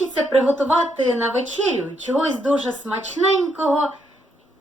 Хочеться приготувати на вечерю чогось дуже смачненького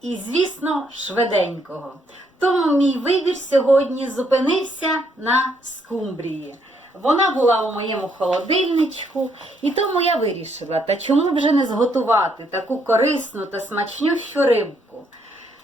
і, звісно, швиденького. Тому мій вибір сьогодні зупинився на скумбрії. Вона була у моєму холодильничку, і тому я вирішила, та чому б вже не зготувати таку корисну та смачнющу рибку.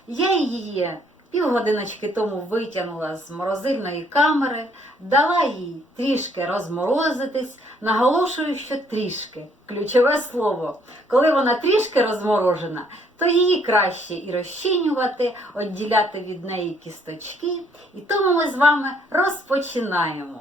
Я її півгодиночки тому витягнула з морозильної камери, дала їй трішки розморозитись. Наголошую, що трішки ключове слово. Коли вона трішки розморожена, то її краще і розчинювати, відділяти від неї кісточки. І тому ми з вами розпочинаємо.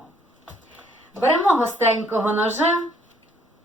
Беремо гостренького ножа,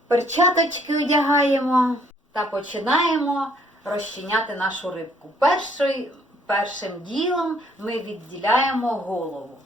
перчаточки одягаємо та починаємо розчиняти нашу рибку. Перший, першим ділом ми відділяємо голову.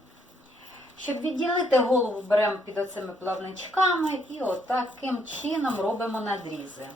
Щоб відділити голову, беремо під оцими плавничками і отаким чином робимо надрізи.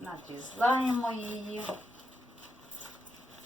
Надрізаємо її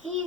і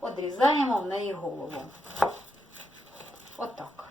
одрізаємо в неї голову. Отак.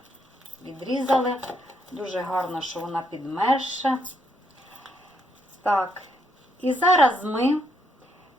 Відрізали. Дуже гарно, що вона підмерша. Так. І зараз ми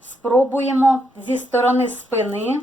спробуємо зі сторони спини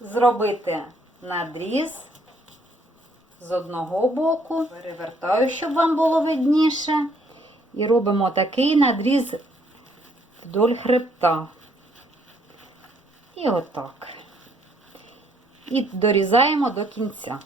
зробити надріз з одного боку. Перевертаю, щоб вам було видніше. І робимо такий надріз вдоль хребта. І отак. І дорізаємо до кінця.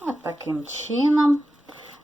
От таким чином,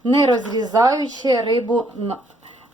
не розрізаючи рибу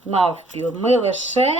навпіл. Ми лише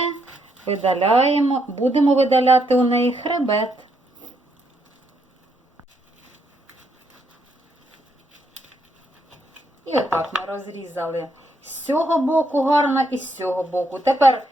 видаляємо, будемо видаляти у неї хребет. І отак ми розрізали з цього боку гарно і з цього боку. Тепер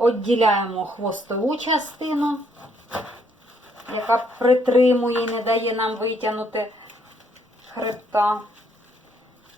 відділяємо хвостову частину, яка притримує і не дає нам витягнути хребта.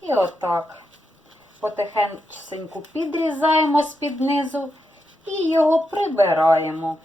І отак потихеньку підрізаємо з-під низу і його прибираємо.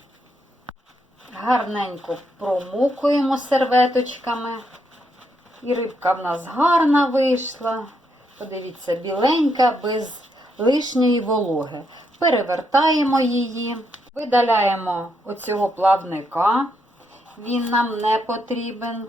Гарненько промукуємо серветочками. І рибка в нас гарна вийшла. Подивіться, біленька, без лишньої вологи. Перевертаємо її, видаляємо оцього плавника. Він нам не потрібен.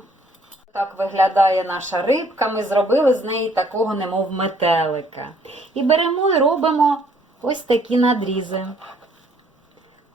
Так виглядає наша рибка. Ми зробили з неї такого, немов метелика. І беремо і робимо ось такі надрізи.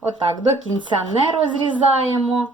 Отак, до кінця не розрізаємо,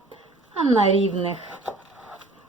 а на рівних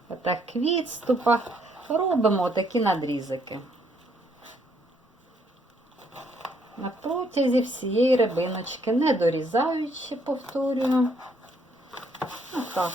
отак відступах робимо такі надрізики. На протязі всієї рибиночки, не дорізаючи, повторюю. Отак.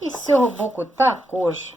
І з цього боку також.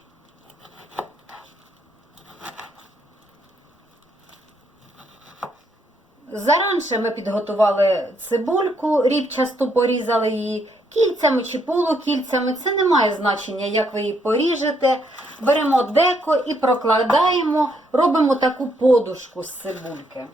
Заранше ми підготували цибульку, рібчасту порізали її кільцями чи полукільцями. Це не має значення, як ви її поріжете. Беремо деко і прокладаємо, робимо таку подушку з цибульки,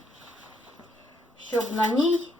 щоб на ній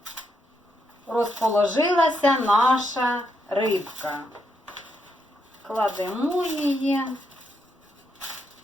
розположилася наша рибка. Кладемо її,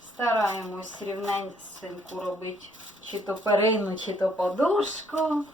стараємось рівненьку робити чи то перину, чи то подушку.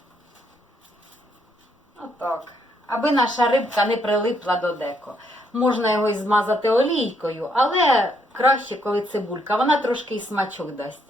Отак. Аби наша рибка не прилипла до деко. Можна його і змазати олійкою, але краще, коли цибулька. Вона трошки і смачок дасть.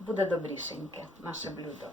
Буде добрішеньке наше блюдо.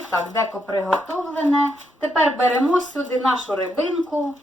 І так, деко приготовлене. Тепер беремо сюди нашу рибинку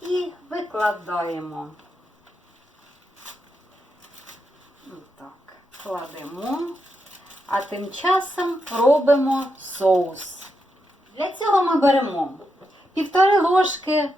і викладаємо. Так, кладемо. А тим часом робимо соус. Для цього ми беремо півтори ложки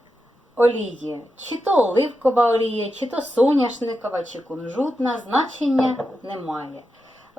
олії, чи то оливкова олія, чи то соняшникова, чи кунжутна, значення немає.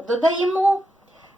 Додаємо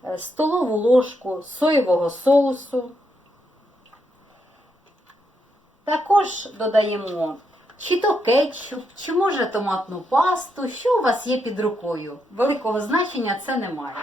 е, столову ложку соєвого соусу. Також додаємо чи то кетчуп, чи може томатну пасту, що у вас є під рукою. Великого значення це немає.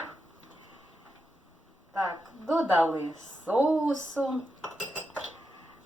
Так, додали соусу.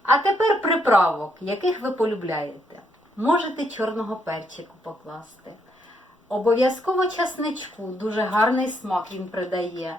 А тепер приправок, яких ви полюбляєте. можете чорного перчику покласти. Обов'язково часничку, дуже гарний смак він придає.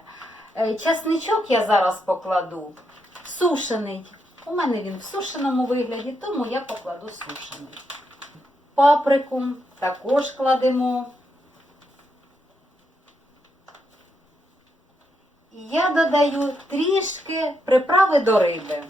Е, Часничок я зараз покладу сушений. У мене він в сушеному вигляді, тому я покладу сушений. Паприку також кладемо. Я додаю трішки приправи до риби.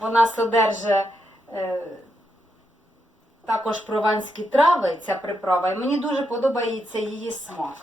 Вона содержить е, також прованські трави, ця приправа, і мені дуже подобається її смак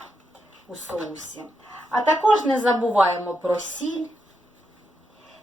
у соусі. А також не забуваємо про сіль.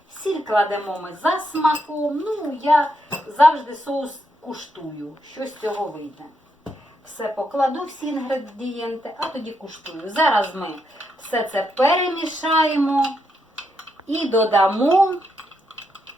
Сіль кладемо ми за смаком. Ну, я завжди соус куштую, що з цього вийде. Все покладу, всі інгредієнти, а тоді куштую. Зараз ми все це перемішаємо і додамо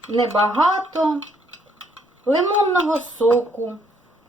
небагато лимонного соку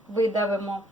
видавимо.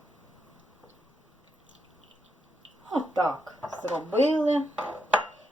Отак зробили.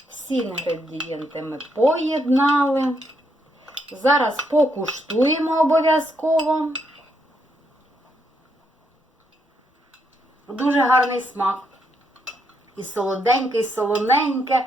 Всі інгредієнти ми поєднали. Зараз покуштуємо обов'язково. Дуже гарний смак. І солоденьке, і солоненьке,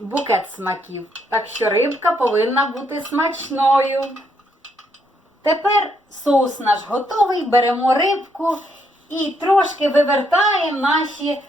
букет смаків. Так що рибка повинна бути смачною. Тепер соус наш готовий, беремо рибку і трошки вивертаємо наші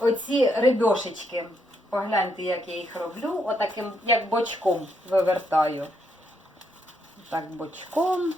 оці рибьошечки. Погляньте, як я їх роблю. Отаким, як бочком вивертаю. Так, бочком.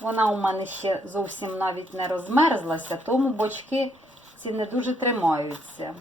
Вона у мене ще зовсім навіть не розмерзлася, тому бочки ці не дуже тримаються.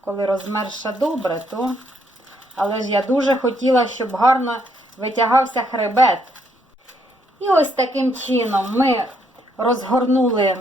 Коли розмерша добре, то. Але ж я дуже хотіла, щоб гарно витягався хребет. І ось таким чином ми розгорнули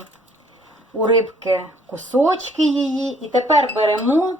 у рибки кусочки її. І тепер беремо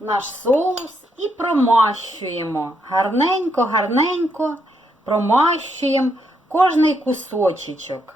наш соус і промащуємо. Гарненько, гарненько промащуємо кожний кусочечок.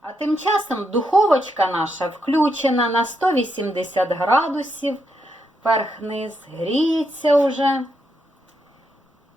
А тим часом духовочка наша включена на 180 градусів. Верх-низ гріється уже.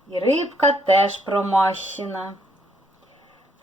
І рибка теж промащена.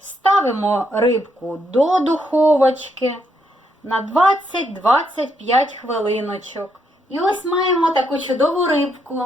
Ставимо рибку до духовочки на 20-25 хвилиночок. І ось маємо таку чудову рибку.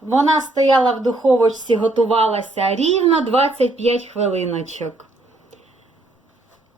Вона стояла в духовочці, готувалася рівно 25 хвилиночок.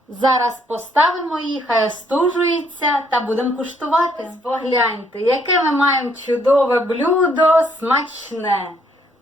Зараз поставимо її, хай остужується та будемо куштувати. Погляньте, яке ми маємо чудове блюдо, смачне,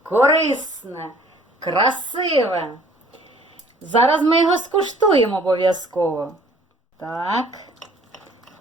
корисне, красиве. Зараз ми його скуштуємо обов'язково. Так,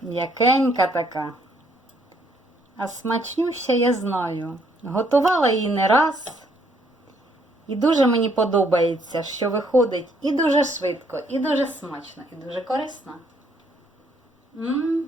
м'якенька така. А смачнюща я знаю. Готувала її не раз. І дуже мені подобається, що виходить і дуже швидко, і дуже смачно, і дуже корисно. м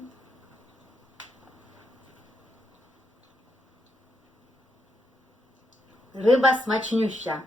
Риба смачнюща.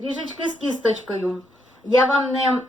Трішечки з кісточкою. Я вам не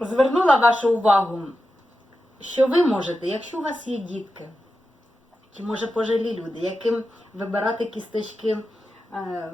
звернула вашу увагу, що ви можете, якщо у вас є дітки, чи може пожилі люди, яким вибирати кісточки е,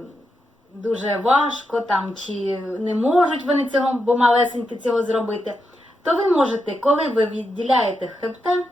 дуже важко, там, чи не можуть вони цього, бо малесенькі цього зробити, то ви можете, коли ви відділяєте хребта,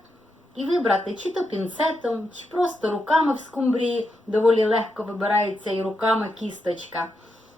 і вибрати чи то пінцетом, чи просто руками в скумбрії, доволі легко вибирається і руками кісточка.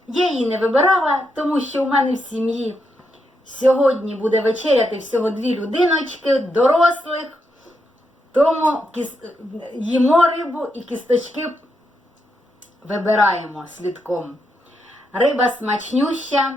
Я її не вибирала, тому що у мене в сім'ї сьогодні буде вечеряти всього дві людиночки, дорослих. Тому їмо рибу і кісточки вибираємо слідком. Риба смачнюща.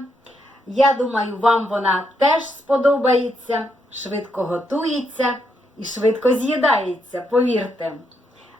Я думаю, вам вона теж сподобається, швидко готується і швидко з'їдається, повірте.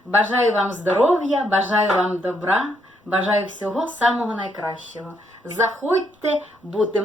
Бажаю вам здоров'я, бажаю вам добра, бажаю всього самого найкращого. Заходьте,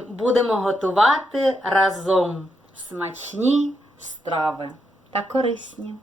будемо готувати разом смачні страви та корисні.